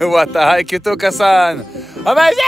What the hike you took us on? Amazing!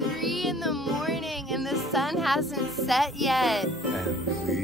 Three in the morning and the sun hasn't set yet.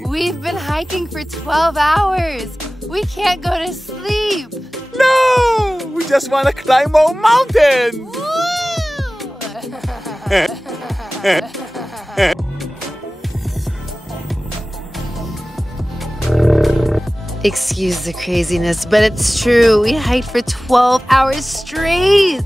We've been hiking for 12 hours. We can't go to sleep. No! We just want to climb more mountains! Excuse the craziness, but it's true. We hiked for 12 hours straight.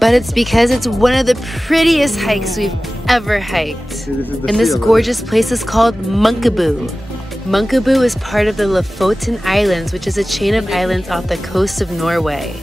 But it's because it's one of the prettiest hikes we've ever hiked. And this gorgeous place is called Munkebo. Munkebo is part of the Lofoten Islands, which is a chain of islands off the coast of Norway.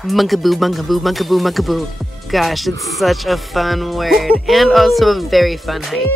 Munkebo, Munkebo, Munkebo, Munkebo. Gosh, it's such a fun word and also a very fun hike.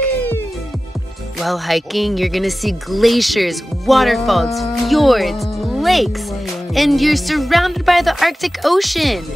While hiking, you're gonna see glaciers, waterfalls, fjords, lakes, and you're surrounded by the Arctic Ocean.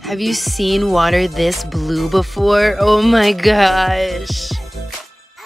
Have you seen water this blue before? Oh my gosh.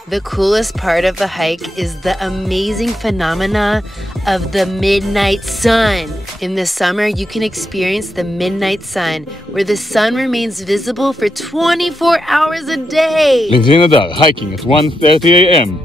The coolest part of the hike is the amazing phenomena of the midnight sun. In the summer, you can experience the midnight sun, where the sun remains visible for 24 hours a day. Nadar hiking at 1.30 a.m.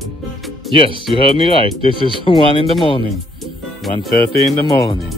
Yes, you heard me right. This is 1 in the morning. 1.30 in the morning.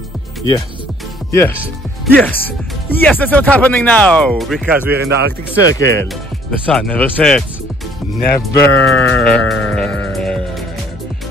Yes, yes, yes, yes, that's what's happening now! Because we're in the Arctic Circle. The sun never sets. Never!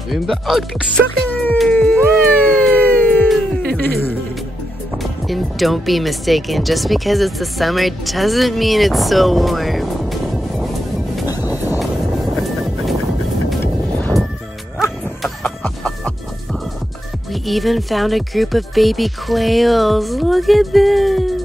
In the Arctic Circle! And don't be mistaken, just because it's the summer doesn't mean it's so warm. we even found a group of baby quails. Look at them.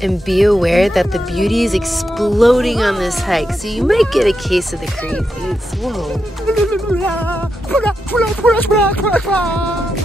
And be aware that the beauty is exploding on this hike, so you might get a case of the crazies. Whoa.